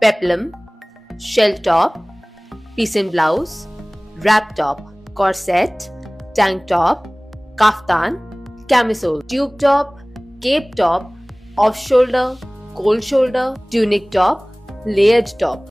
peplum, shell top, peasant blouse, wrap top, corset, tank top, kaftan, camisole, tube top, cape top, off shoulder, cold shoulder, tunic top, layered top.